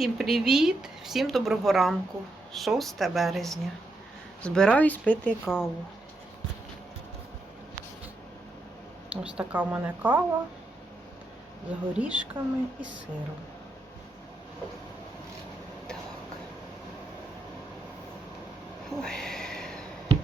Всім привіт! Всім доброго ранку. 6 березня. Збираюсь пити каву. Ось така в мене кава з горішками і сиром. Так. Ой.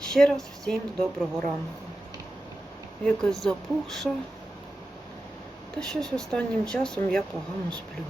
Ще раз всім доброго ранку. Якось запухша. Та щось останнім часом я погано сплю.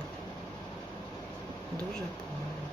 Дуже погано.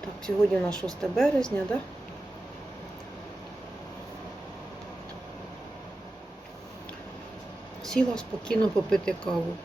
Так, сьогодні на 6 березня, да? Сіла спокійно попити каву.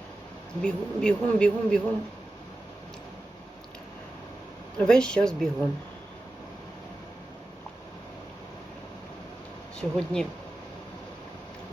Бігом, бігом, бігом, бігом. Весь час бігом. Сьогодні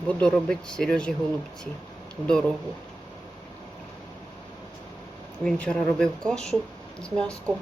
буду робити Сережі голубці в дорогу. Він вчора робив кашу з м'яском.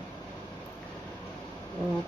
От.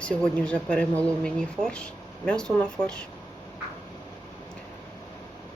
Сьогодні вже перемолов мені фарш, м'ясо на фарш.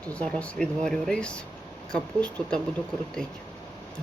То зараз відварю рис, капусту та буду крутити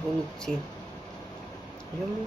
голубці. Йому,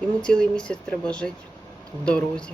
йому цілий місяць треба жити в дорозі.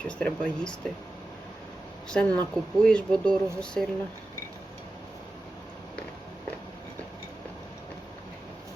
Щось треба їсти. Все накупуєш, бо дорого сильно.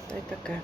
Та й таке.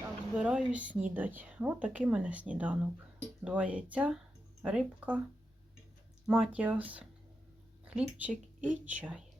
Так, збираюсь снідати. Ось такий мене сніданок. Два яйця, рибка, матіас, хлібчик і чай.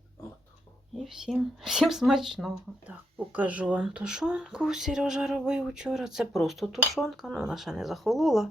І всім, всім смачного. Так, покажу вам тушонку. Сережа робив вчора. Це просто тушонка, ну вона ще не захолола.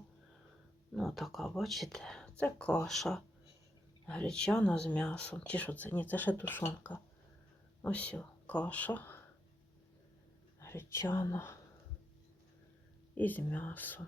Ну, така, бачите, це каша. Гречана з м'ясом. Чи що це? Ні, це ще тушонка. Ось каша. Гречана. І з м'ясом.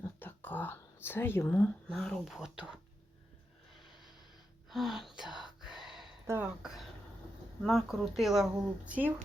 Отака. Це йому на роботу. О, так. Так. Накрутила голубців.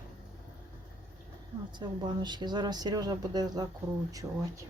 Оце в баночці. Зараз Сережа буде закручувати.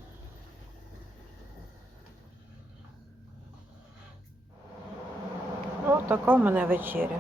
Така в мене вечеря.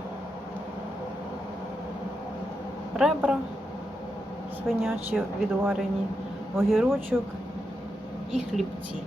Ребра свинячі відварені, огірочок і хлібці.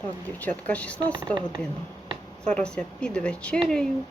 Так, дівчатка, 16 година. Зараз я під вечерею.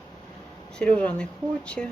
Сережа не хоче.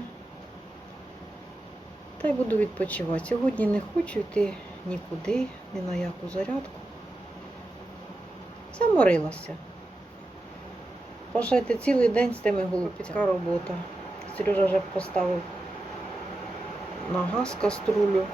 Та й буду відпочивати. Сьогодні не хочу йти нікуди, ні на яку зарядку. Заморилася. Бажайте цілий день з тими голубцями. робота. Сережа вже поставив на газ каструлю.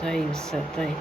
Та і все. Та й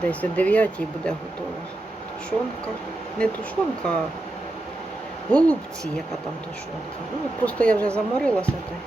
десь о 9 буде готова. Тушонка. Не тушонка, а голубці, яка там тушонка. Ну, просто я вже заморилася. Та й...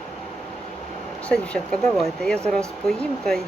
Все, дівчатка, давайте. Я зараз поїм та й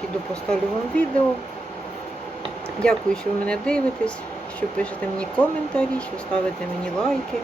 піду поставлю вам відео. Дякую, що ви мене дивитесь, що пишете мені коментарі, що ставите мені лайки,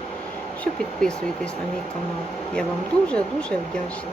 що підписуєтесь на мій канал. Я вам дуже-дуже вдячна.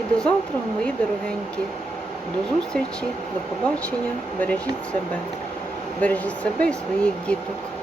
І до завтра, мої дорогенькі. До зустрічі, до побачення. Бережіть себе. Бережіть себе і своїх діток.